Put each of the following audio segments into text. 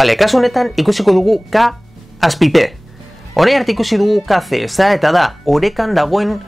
Bale, kasu honetan ikusiko dugu K azpipe. Horai arte ikusi dugu KC, ez da, eta da, orekan dagoen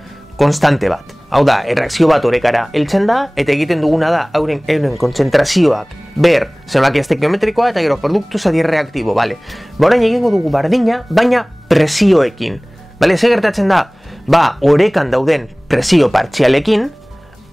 konstante bat. Hau da, erreakzio bat orekara heltzen da, eta egiten duguna da, hauren euren kontzentrazioak, ber, zenbaki estequiometrikoa eta gero produktu zati reaktibo, bale. Ba, orain egingo dugu bardina, baina presioekin. Bale, ze gertatzen da, ba, orekan dauden presio partzialekin,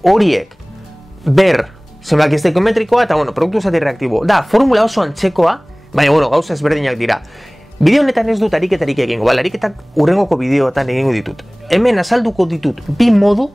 horiek, ber, zenbaki estequiometrikoa eta, bueno, produktu zati reaktibo. Da, formula oso antzekoa, baina, bueno, gauza ezberdinak dira. Bideo honetan ez dut ariketarik egingo, bale, ariketak urrengoko bideoetan egingo ditut. Hemen azalduko ditut bi modu,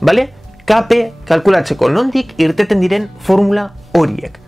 bale, KP kalkulatzeko nondik irteten diren formula horiek.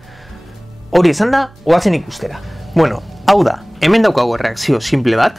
Hori esan da, oazen ikustera. Bueno, hau da, hemen daukago reakzio simple bat,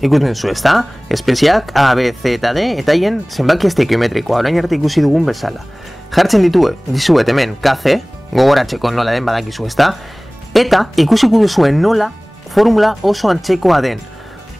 ikusten zu ez da, espeziak A, B, C eta D, eta hien zenbaki estequiometrikoa, orain arte ikusi dugun bezala. Jartzen ditu, dizuet hemen KC, gogoratzeko nola den badakizu ez da, eta ikusiko duzuen nola formula oso antzekoa den.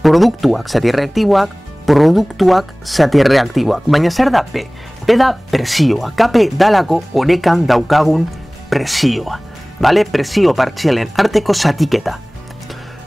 Produktuak zati reaktiboak, produktuak zati reaktiboak. Baina zer da P? P da presioa. KP dalako orekan daukagun presioa. Bale? Presio partzialen arteko zatiketa.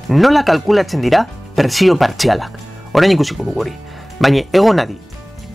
Nola kalkulatzen dira presio partzialak? Orain ikusiko dugu hori. Baina egon adi,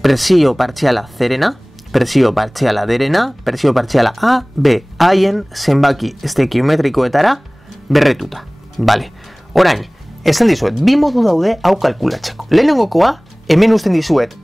presio partziala zerena, presio partziala derena, presio partziala A, B, haien zenbaki estekiometrikoetara berretuta. Bale, orain, esan dizuet, bi modu daude hau kalkulatzeko. Lehenengokoa, hemen usten dizuet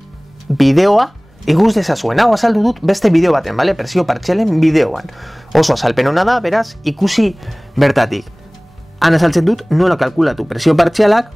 bideoa, ikus dezazuen, hau azaldu dut beste bideo baten, bale? Presio partxelen bideoan. Oso azalpen hona da, beraz, ikusi bertatik. Han azaltzen dut nola kalkulatu presio partxelak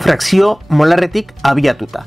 frakzio molarretik abiatuta.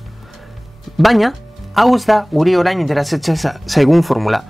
Baina, hau ez da guri orain interesatzen zaigun formula.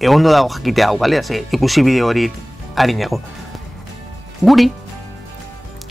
Egondo dago jakitea hau, bale? ikusi bideo hori harinago. Guri,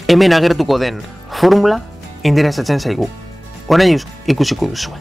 hemen agertuko den formula interesatzen zaigu. Orain ikusiko duzu.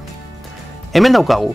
Hemen daukagu.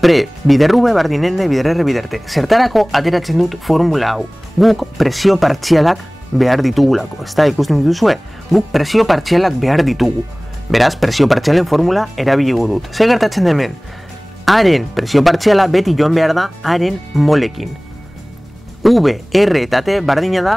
Pre biderrube bardinenne biderre biderte. Zertarako ateratzen dut formula hau. Guk presio partzialak behar ditugulako. Ez da ikusten dituzue? Guk presio partzialak behar ditugu. Beraz, presio partzialen formula erabiligu dut. Zer gertatzen hemen? Haren presio partziala beti joan behar da haren molekin. V, R eta T bardina da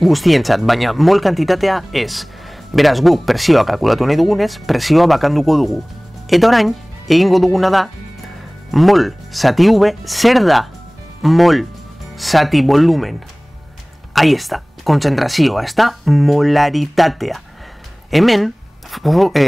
guztientzat, baina mol kantitatea ez. Beraz, guk presioa kalkulatu nahi dugunez, presioa bakanduko dugu. Eta orain, egingo duguna da, mol zati V, zer da mol zati volumen? Ahí está, kontzentrazioa, ez da molaritatea. Hemen,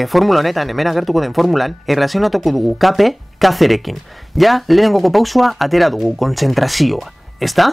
formula honetan, hemen agertuko den formulan, erlazionatuko dugu KP, kazerekin. Ja, lehenengoko pausua atera dugu, kontzentrazioa. Ez da?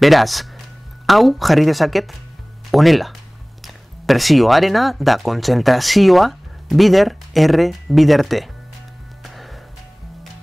Beraz, hau jarri dezaket honela. Presioarena da kontzentrazioa bider R bider T.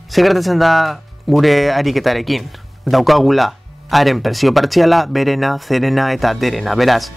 Segertatzen da gure ariketarekin. Daukagula haren presio partziala, berena, zerena eta derena. Beraz,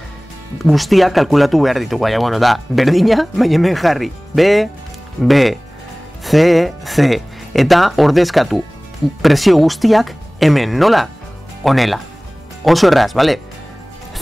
guztiak kalkulatu behar ditugu. Baina, bueno, da, berdina, baina hemen jarri. B, B, C, C. Eta ordezkatu presio guztiak hemen nola? Honela oso erraz, bale?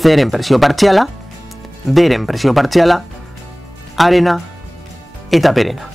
Zeren presio partziala, deren presio partziala, arena eta perena.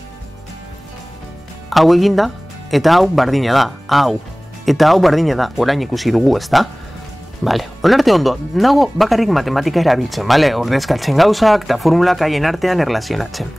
Hau eginda, eta hau bardina da, hau. Eta hau bardina da, orain ikusi dugu, ezta? Vale, onarte ondo, nago bakarrik matematika erabiltzen, bale? Ordezkatzen gauzak eta formulak haien artean erlazionatzen.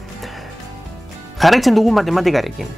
Jarraitzen dugu matematikarekin.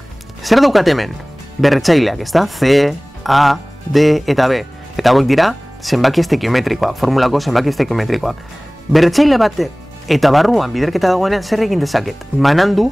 Zer daukat hemen? Berretzaileak, ezta? C, A, D eta B. Eta hauek dira, zenbaki estekiometrikoak, formulako zenbaki estekiometrikoak. Berretzaile bat eta barruan biderketa dagoenean zer egin dezaket? Manandu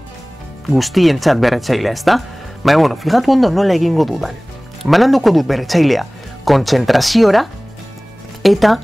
guztientzat berretzailea, ez da? Baina, bueno, fijatu ondo nola egingo dudan. Mananduko dut berretzailea kontzentraziora eta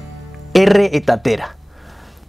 R eta tera.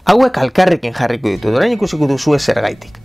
Hauek alkarrekin jarriko ditu, orain ikusiko duzu zer gaitik.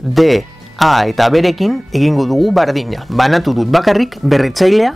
D, A eta berekin egingo dugu bardina. Banatu dut bakarrik berretzailea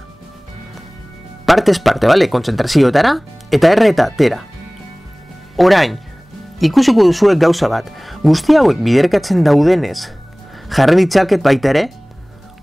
partez parte, bale, kontzentrazioetara, eta erre eta tera. Orain, ikusiko duzuek gauza bat, guzti hauek biderkatzen daudenez, jarri ditzaket baita ere,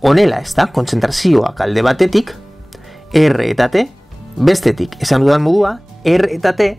onela ez da, kontzentrazioak alde batetik, R eta T, bestetik, esan dudan modua, R eta T,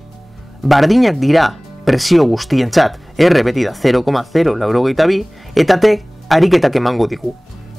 bardinak dira presio guztientzat, R beti da 0,0 laurogeita bi, eta T ariketak emango digu.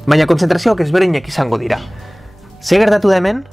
Baina kontzentrazioak ezberdinak izango dira. Ze gertatu da hemen,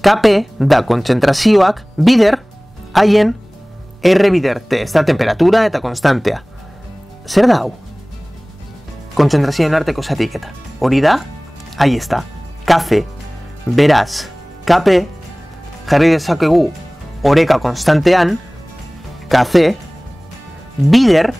KP da kontzentrazioak bider haien R bider T, ez da temperatura eta konstantea. Zer da hau? Kontzentrazioen arteko zatiketa. Hori da, ahi ez da, KC, beraz, KP, jarri dezakegu oreka konstantean, KC, bider,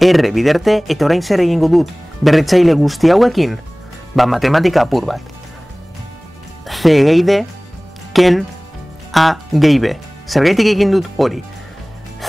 R biderte, eta orain zer egingo dut berretzaile guzti hauekin, ba matematika apur bat. C gehi D, ken A gehi B. Zergaitik egin dut hori.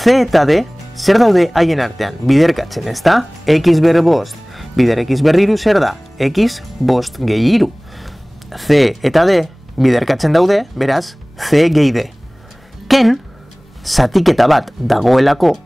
C eta D, zer daude haien artean? Biderkatzen, ez da? X ber bost, bider X berriru zer da? X bost gehi iru. C eta D, biderkatzen daude, beraz, C gehi D. Ken, zatiketa bat dagoelako,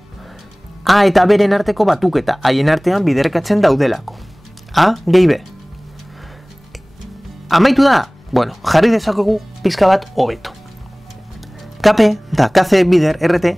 A eta beren arteko batuketa haien artean biderkatzen daudelako. A gehi B. Amaitu da, bueno, jarri dezakegu pizka bat hobeto. KP da KC bider RT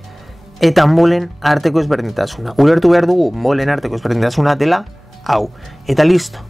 eta molen arteko ezberdintasuna. Ulertu behar dugu molen arteko ezberdintasuna dela hau. Eta listo.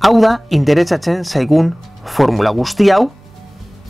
Hau da interesatzen zaigun formula guzti hau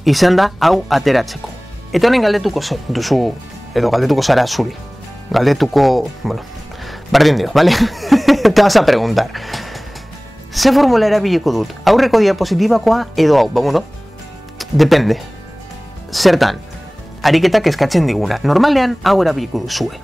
izan da hau ateratzeko. Eta honen galdetuko duzu edo galdetuko zara zuri galdetuko, bueno, bardin dio, vale? Te vas a preguntar. Ze formula erabiliko dut? Aurreko diapositibakoa edo hau, bamuno? Depende. Zertan, ariketak eskatzen diguna. Normalean hau erabiliko duzue.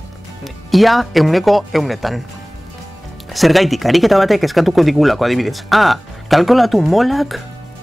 Ia euneko eunetan. Zergaitik, ariketa batek eskatuko digulako adibidez. A, kalkulatu molak,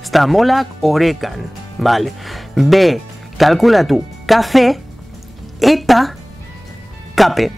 ez da molak orekan. Vale. B, kalkulatu kafe eta kape,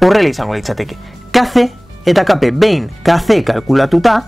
horrela izango litzateke. Kaze eta kape behin kaze kalkulatuta,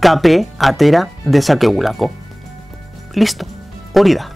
kape atera dezakegulako. Listo, hori da.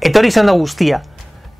Eta izan da guztia.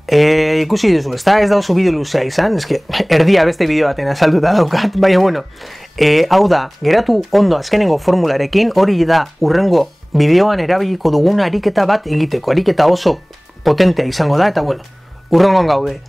E, ikusi duzu, ez da ez da oso bideo luzea izan, ez erdia beste bideo baten azalduta daukat, baina bueno, e, hau da, geratu ondo azkenengo formularekin, hori da urrengo bideoan erabiliko dugun ariketa bat egiteko, ariketa oso potentea izango da, eta bueno, urrongon gaude.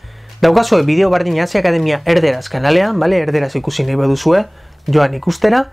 Daukazue bideo bardin Asia Akademia erderaz kanalean, bale, erderaz ikusi nahi baduzue, joan ikustera.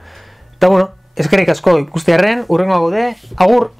Eta bueno, eskerrik asko ikustearen, urrengo gaude, agur!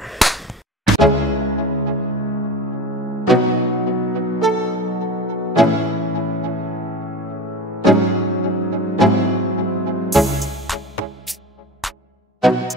Thank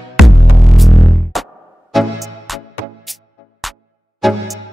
you.